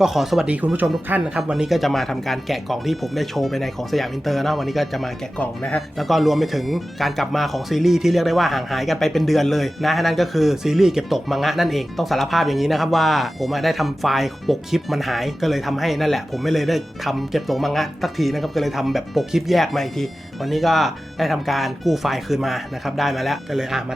ก็ขอสวัสดีคุณผู้ชมทุกท่านนะครับ วันนี้ก็จะมาทำการแกะกล่องที่ผมได้โชว์ไปในของสยามอินเตอร์นะวันนี้ก็จะมาแกะกล่องนะฮะแล้วก็รวมไปถึงการกลับมาของซีรีส์ที่เรียกได้ว่าห่างหายกันไปเป็นเดือนเลยนะนั่นก็คือซีรีส์เก็บตกมังงะนั่นเองต้องสารภาพอย่างนี้นะครับว่าผมได้ทำไฟล์ปกคลิปมันหายก็เลยทำให้นั่นแหละ ผมไม่เลยได้ทำเก็บตกมังงะสักทีนะครับก็เลยทำแบบปกคลิปแยกมาอีกทีวันนี้ก็ได้ทำการกู้ไฟล์คืนมานะครับได้มาแล้วก็เลยอะมา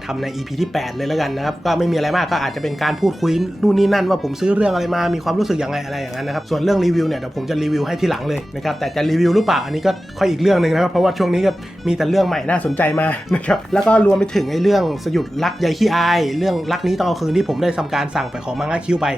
ทำใน EP ที่ 8 เลยแล้วกันนะครับก็ไม่มีอะไรมากก็อาจจะเป็นการพูดคุยนู่นนี่นั่นว่าผมซื้อเรื่องอะไรมามีความรู้สึกยังไงอะไรอย่างนั้นนะครับส่วนเรื่องรีวิวเนี่ยเดี๋ยวผมจะรีวิวให้ที่หลังเลยนะครับแต่จะรีวิวหรือเปล่าอันนี้ก็ค่อยอีกเรื่องหนึ่งนะครับเพราะว่าช่วงนี้ก็มีแต่เรื่องใหม่น่าสนใจมานะครับแล้วก็รวมไปถึงไอ้เรื่องสยุดรักใยขี้อายเรื่องรักนี้ต้องเอาคืนที่ผมได้ทำการสั่งไปของมังงะคิวไป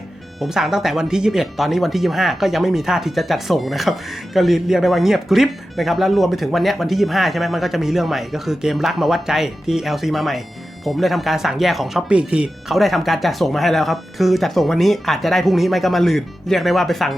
ผมสั่งตั้งแต่วันที่ 21 ตอนนี้วันที่ 25 ก็ยังไม่มีท่าที่จะจัดส่งนะครับ ก็เรียกได้ว่าเงียบกริบนะครับ แล้วรวมไปถึงวันเนี้ยวันที่ 25 ใช่ไหมมันก็จะมีเรื่องใหม่ก็คือเกมรักมาวัดใจที่ LC มาใหม่ ผมได้ทำการสั่งแยกของช้อปปี้อีกทีเขาได้ทำการจัดส่งมาให้แล้วครับ คือจัดส่งวันนี้อาจจะได้พรุ่งนี้ไม่ก็มาลืนเรียกได้ว่าไปสั่ง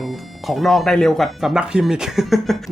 ของนอกได้เร็วกว่าสำนักพิมพ์อีก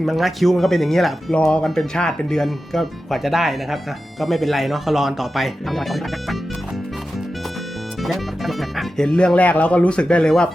มันง่าคิ้วมันก็เป็นอย่างนี้แหละ รอกันเป็นชาติเป็นเดือนก็กว่าจะได้นะครับอะก็ไม่เป็นไรเนาะก็รอต่อไป เห็นเรื่องแรกแล้วก็รู้สึกได้เลยว่า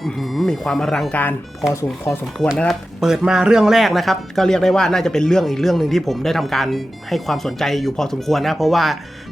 มีความอลังการพอสมพอสมควรนะครับ เปิดมาเรื่องแรกนะครับ ก็เรียกได้ว่าน่าจะเป็นเรื่องอีกเรื่องหนึ่งที่ผมได้ทำการให้ความสนใจอยู่พอสมควรนะเพราะว่า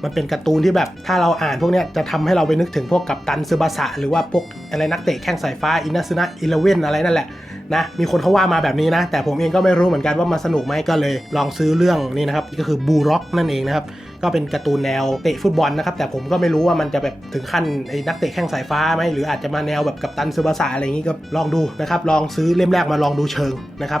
มันเป็นการ์ตูนที่แบบถ้าเราอ่านพวกนี้จะทำให้เราไปนึกถึงพวกกัปตันซึบาสะหรือว่าพวกอะไรนักเตะแข้งสายฟ้าอินาซึนะอิเลเว่นอะไรนั่นแหละ นะมีคนเขาว่ามาแบบนี้นะ แต่ผมเองก็ไม่รู้เหมือนกันว่ามันสนุกไหมก็เลยลองซื้อเรื่องนี้นะครับก็คือบูร็อกนั่นเองนะครับก็เป็นการ์ตูนแนวเตะฟุตบอลนะครับ แต่ผมก็ไม่รู้ว่ามันจะแบบถึงขั้นไอ้นักเตะแข้งสายฟ้าไหมหรืออาจจะมาแนวแบบกับตันซูบาสะอะไรอย่างนี้ก็ลองดูนะครับ ลองซื้อเล่มแรกมาลองดูเชิงนะครับ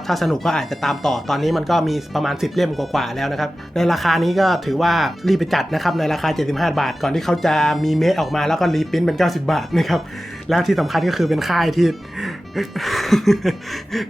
ถ้าสนุกก็อาจจะตามต่อตอนนี้มันก็มีประมาณ 10 เล่มกว่าๆแล้วนะครับ ในราคานี้ก็ถือว่ารีบไปจัดนะครับในราคา 75 บาท ก่อนที่เขาจะมีเมคออกมาแล้วก็รีปริ้นเป็น 90 บาทนะครับแล้วที่สำคัญก็คือเป็นค่ายที่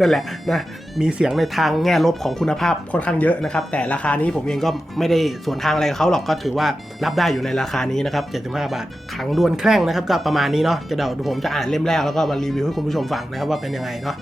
นั่นแหละนะมีเสียงในทางแง่ลบของคุณภาพค่อนข้างเยอะนะครับ แต่ราคานี้ผมเองก็ไม่ได้ส่วนทางอะไรกับเขาหรอกก็ถือว่ารับได้อยู่ในราคานี้นะครับ 75 บาท ขังดวลแคร่งนะครับ ก็ประมาณนี้เนาะจะเดี๋ยวผมจะอ่านเล่มแรกแล้วก็มารีวิวให้คุณผู้ชมฟังนะครับว่าเป็นยังไงเนาะ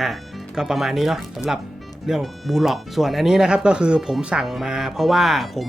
อ่าก็ประมาณนี้เนาะสำหรับ เรื่องบูล็อก ส่วนอันนี้นะครับก็คือผมสั่งมาเพราะว่าผม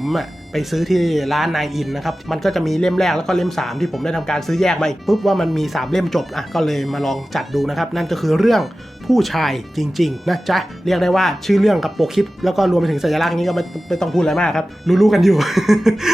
ไปซื้อที่ร้านนายอินนะครับ มันก็จะมีเล่มแรกแล้วก็เล่ม 3 ที่ผมได้ทำการซื้อแยกมาอีกปุ๊บว่ามันมี 3 เล่มจบอะก็เลยมาลองจัดดูนะครับ นั่นก็คือเรื่องผู้ชายจริง ๆ นะจ๊ะ เรียกได้ว่าชื่อเรื่องกับโปรคลิป แล้วก็รวมไปถึงสัญลักษณ์นี้ก็ไม่ไม่ต้องพูดอะไรมากครับ รู้ๆกันอยู่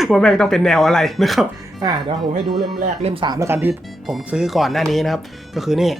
ว่าแม่งต้องเป็นแนวอะไรนะครับอ่าเดี๋ยวผมให้ดูเล่มแรกเล่ม 3 แล้วกันที่ผมซื้อก่อนหน้านี้นะครับก็คือนี่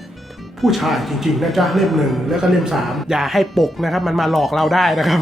ผู้ชายจริงๆนะจ๊ะเล่มหนึ่งแล้วก็เล่มสามอย่าให้ปกนะครับ มันมาหลอกเราได้นะครับ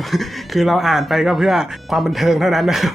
คือเราอ่านไปก็เพื่อความบันเทิงเท่านั้นนะครับ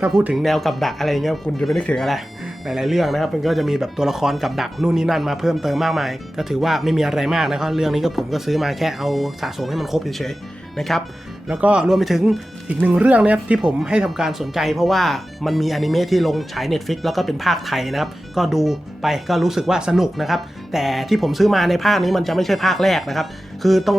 ถ้าพูดถึงแนวกับดักอะไรเงี้ยคุณจะไปนึกถึงอะไรหลายๆเรื่องนะครับมันก็จะมีแบบตัวละครกับดักนู่นนี่นั่นมาเพิ่มเติมมากมาย ก็ถือว่าไม่มีอะไรมากนะครับเรื่องนี้ก็ผมก็ซื้อมาแค่เอาสะสมให้มันครบเฉยๆ นะครับแล้วก็รวมไปถึงอีกหนึ่งเรื่องนะครับที่ผมให้ทำการสนใจเพราะว่ามันมีอนิเมะที่ลงฉาย Netflix แล้วก็เป็นภาคไทยนะครับ ก็ดูไปก็รู้สึกว่าสนุกนะครับ แต่ที่ผมซื้อมาในภาคนี้มันจะไม่ใช่ภาคแรกนะครับ คือต้อง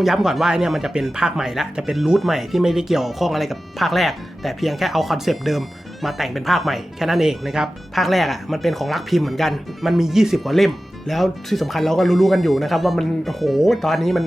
ย้ำก่อนว่าเนี่ยมันจะเป็นภาคใหม่ละจะเป็นรูทใหม่ที่ไม่ได้เกี่ยวข้องอะไรกับภาคแรก แต่เพียงแค่เอาคอนเซปต์เดิมมาแต่งเป็นภาคใหม่แค่นั้นเองนะครับภาคแรกอะมันเป็นของรักพิมพ์เหมือนกัน มันมี 20 กว่าเล่ม แล้วที่สำคัญเราก็รู้ๆกันอยู่นะครับ ว่ามันโหตอนนี้มัน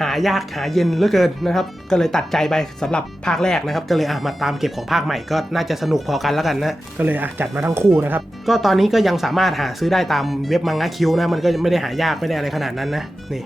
หายากหาเย็นเหลือเกินนะครับ ก็เลยตัดใจไปสำหรับภาคแรกนะครับ ก็เลยอะมาตามเก็บของภาคใหม่ก็น่าจะสนุกพอกันแล้วกันนะก็เลยอะจัดมาทั้งคู่นะครับ ก็ตอนนี้ก็ยังสามารถหาซื้อได้ตามเว็บมังงะคิวนะมันก็ไม่ได้หายากไม่ได้อะไรขนาดนั้นนะนี่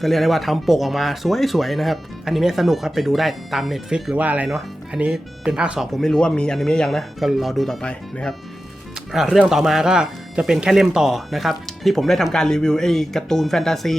ก็เรียกได้ว่าทำปกออกมาสวยๆนะครับอนิเมะสนุกครับไปดูได้ตาม Netflix หรือว่าอะไรเนาะอันนี้เป็นภาค 2 ผมไม่รู้ว่ามีอนิเมะยังนะ ก็รอดูต่อไปนะครับอะเรื่องต่อมาก็ จะเป็นแค่เล่มต่อนะครับ ที่ผมได้ทำการรีวิวไอ้การ์ตูนแฟนตาซี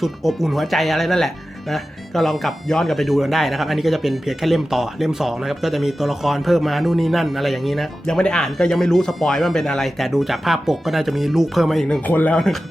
สุดอบอุ่นหัวใจอะไรนั่นแหละนะก็ลองกลับย้อนกลับไปดูกันได้นะครับ อันนี้ก็จะเป็นเพียงแค่เล่มต่อเล่ม2นะครับก็จะมีตัวละครเพิ่มมานู่นนี่นั่นอะไรอย่างนี้นะยังไม่ได้อ่านก็ยังไม่รู้สปอยว่ามันเป็นอะไร แต่ดูจากภาพปกก็น่าจะมีลูกเพิ่มมาอีกหนึ่งคนแล้วนะครับ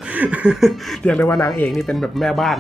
เรียกได้ว่านางเอกนี่เป็นแบบแม่บ้าน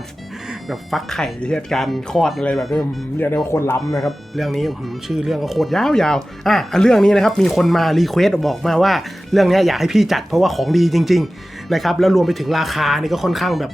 แบบฟักไข่เหตุการณ์คลอดอะไรแบบนี้เรียกได้ว่าโคนล้ำนะครับ เรื่องนี้อืมชื่อเรื่องก็โคตรยาวๆอะอะเรื่องนี้นะครับมีคนมารีเควส์บอกมาว่า เรื่องนี้อยากให้พี่จัดเพราะว่าของดีจริง ๆ นะครับ แล้วรวมไปถึงราคานี่ก็ค่อนข้างแบบ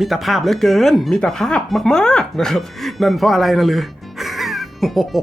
มิตรภาพเหลือเกิน มิตรภาพมากๆนะครับ นั่นเพราะอะไรนะเลยโอ้โห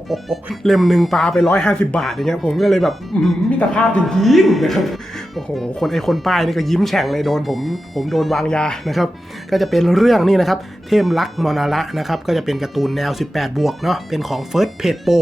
เล่มหนึ่งปลาไปร้อยห้าสิบาทอย่างเงี้ยผมก็เลยแบบมมิตรภาพจริงๆนะครับ โอ้โห คนไอคนป้ายนี่ก็ยิ้มแฉ่งเลยโดนผมผมโดนวางยานะครับ ก็จะเป็นเรื่องนี่นะครับ เทมรักมอนาระนะครับ ก็จะเป็นการ์ตูนแนว 18 บวกเนาะ เป็นของ First Page Pro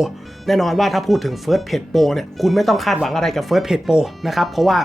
แน่นอนว่าถ้าพูดถึง First Page Pro เนี่ย คุณไม่ต้องคาดหวังอะไรกับ First Page Pro นะครับ เพราะว่า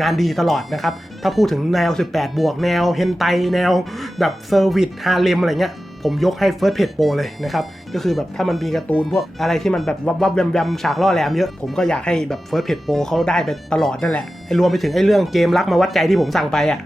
งานดีตลอดนะครับ ถ้าพูดถึงแนว 18 บวก แนวเฮนไต แนวแบบเซอร์วิสฮาเลมอะไรเงี้ย ผมยกให้เฟิร์สเพจโปรเลยนะครับ ก็คือแบบถ้ามันมีการ์ตูนพวกอะไรที่มันแบบวับวับแวมแวมฉากล่อแหลมเยอะ ผมก็อยากให้แบบเฟิร์สเพจโปรเขาได้ไปตลอดนั่นแหละไอ้รวมไปถึงไอ้เรื่องเกมรักมาวัดใจที่ผมสั่งไปอะ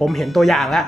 ผมเห็นตัวอย่างแล้ว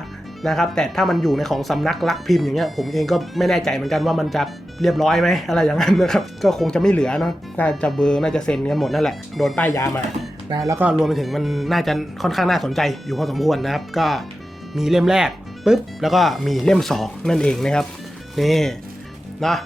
นะครับแต่ถ้ามันอยู่ในของสำนักรักพิมพ์อย่างเงี้ยผมเองก็ไม่แน่ใจเหมือนกันว่ามันจะเรียบร้อยไหมอะไรอย่างนั้นนะครับก็คงจะไม่เหลือเนาะน่าจะเบอร์น่าจะเซ็นกันหมดนั่นแหละโดนป้ายยามานะแล้วก็รวมไปถึงมันน่าจะค่อนข้างน่าสนใจอยู่พอสมควรนะครับ ก็มีเล่มแรกปุ๊บแล้วก็มีเล่มสองนั่นเองนะครับนี่ นะ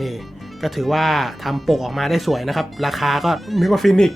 นี่ก็ถือว่าทำปกออกมาได้สวยนะครับ ราคาก็นึกว่าฟินิก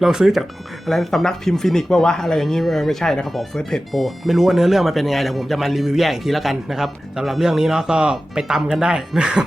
เราซื้อจากอะไรสำนักพิมพ์ฟินิกป่าวะอะไรอย่างนี้ไม่ใช่นะครับของ First Page Pro ไม่รู้ว่าเนื้อเรื่องมันเป็นยังไงเดี๋ยวผมจะมารีวิวแยกอีกทีแล้วกันนะครับสำหรับเรื่องนี้เนาะก็ไปตำกันได้นะครับ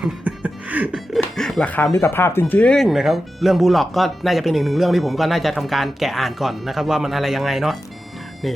ราคามิตรภาพจริงๆนะครับเรื่องบูล็อกก็น่าจะเป็นอีกหนึ่งเรื่องที่ผมก็น่าจะทำการแกะอ่านก่อนนะครับว่ามันอะไรยังไงเนาะนี่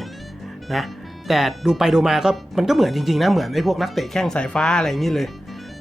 นะแต่ดูไปดูมาก็มันก็เหมือนจริงๆนะเหมือนไอ้พวกนักเตะแข้งสายฟ้าอะไรอย่างนี้เลย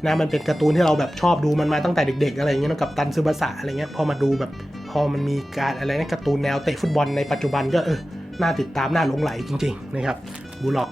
นะมันเป็นการ์ตูนที่เราแบบชอบดูมันมาตั้งแต่เด็ก ๆ อะไรอย่างเงี้ยกับตันซึบาสะอะไรเงี้ยพอมาดูแบบพอมันมีการอะไรนะการ์ตูนแนวเตะฟุตบอลในปัจจุบันก็เออน่าติดตามน่าหลงไหลจริง ๆ นะครับบูล็อก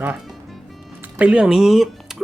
เนาะไอเรื่องนี้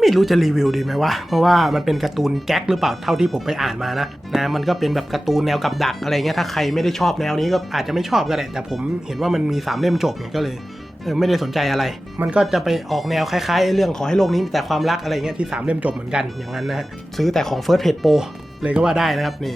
ไม่รู้จะรีวิวดีไหมวะ เพราะว่ามันเป็นการ์ตูนแก๊กหรือเปล่าเท่าที่ผมไปอ่านมานะนะมันก็เป็นแบบการ์ตูนแนวกับดักอะไรเงี้ยถ้าใครไม่ได้ชอบแนวนี้ก็อาจจะไม่ชอบก็ได้แต่ผมเห็นว่ามันมีสามเล่มจบเนี่ยก็เลย เออไม่ได้สนใจอะไร มันก็จะไปออกแนวคล้ายๆเรื่องขอให้โลกนี้มีแต่ความรักอะไรเงี้ยที่ 3 เล่มจบเหมือนกันอย่างนั้นนะซื้อแต่ของ First Page Pro เลยก็ว่าได้นะครับนี่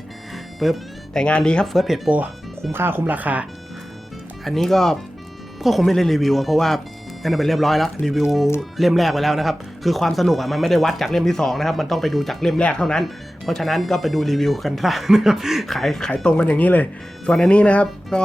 ปึ๊บแต่งานดีครับ First Page Pro คุ้มค่าคุ้มราคา อันนี้ก็ก็คงไม่ได้รีวิวอะเพราะว่านั่นเป็นเรียบร้อยแล้วรีวิวเล่มแรกไปแล้วนะครับ คือความสนุกอะมันไม่ได้วัดจากเล่มที่สองนะครับมันต้องไปดูจากเล่มแรกเท่านั้น เพราะฉะนั้นก็ไปดูรีวิวกันซะนะครับขายขายตรงกันอย่างนี้เลย ส่วนอันนี้นะครับก็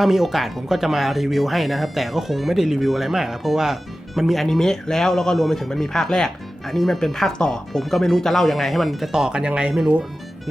ถ้ามีโอกาสผมก็จะมารีวิวให้นะครับ แต่ก็คงไม่ได้รีวิวอะไรมากเพราะว่ามันมีอนิเมะแล้วแล้วก็รวมไปถึงมันมีภาคแรก อันนี้มันเป็นภาคต่อ ผมก็ไม่รู้จะเล่ายังไง ให้มันจะต่อกันยังไงไม่รู้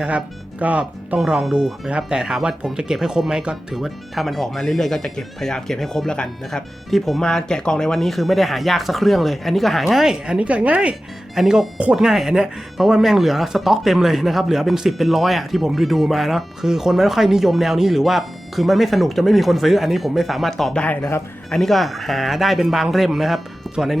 นะครับ ก็ต้องลองดูนะครับ แต่ถามว่าผมจะเก็บให้ครบไหมก็ถือว่าถ้ามันออกมาเรื่อยๆก็จะเก็บพยายามเก็บให้ครบแล้วกันนะครับ ที่ผมมาแกะกล่องในวันนี้คือไม่ได้หายากสักเครื่องเลย อันนี้ก็หาง่าย อันนี้ก็ง่าย อันนี้ก็โคตรง่ายอันเนี้ยเพราะว่าแม่งเหลือสต็อกเต็มเลยนะครับเหลือเป็น 10 เป็นร้อยอะที่ผมดูดูมาเนาะคือคนไม่ค่อยนิยมแนวนี้หรือว่า คือมันไม่สนุกจะไม่มีคนซื้อ อันนี้ผมไม่สามารถตอบได้นะครับ อันนี้ก็หาได้เป็นบางเล่มนะครับ ส่วนอัน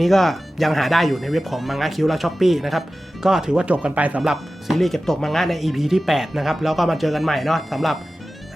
นี้ก็ยังหาได้อยู่ในเว็บของมังงะคิวและช้อปปี้นะครับ ก็ถือว่าจบกันไปสำหรับซีรีส์เก็บตกมังงะใน EP ที่ 8 นะครับ แล้วก็มาเจอกันใหม่เนาะสำหรับ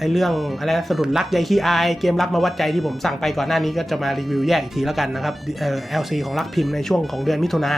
ไอเรื่องอะไรนะสะดุดรักใยขี้อาย เกมรักมาวัดใจที่ผมสั่งไปก่อนหน้านี้ก็จะมารีวิวแยกอีกทีแล้วกันนะครับเอ่อ LC ของรักพิมพ์ในช่วงของเดือนมิถุนา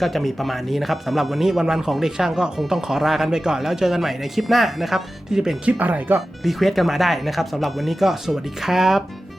ก็จะมีประมาณนี้นะครับสำหรับวันนี้วันๆของเด็กช่างก็คงต้องขอลากันไปก่อน แล้วเจอกันใหม่ในคลิปหน้านะครับที่จะเป็นคลิปอะไรก็รีเควสต์กันมาได้นะครับสำหรับวันนี้ก็สวัสดีครับ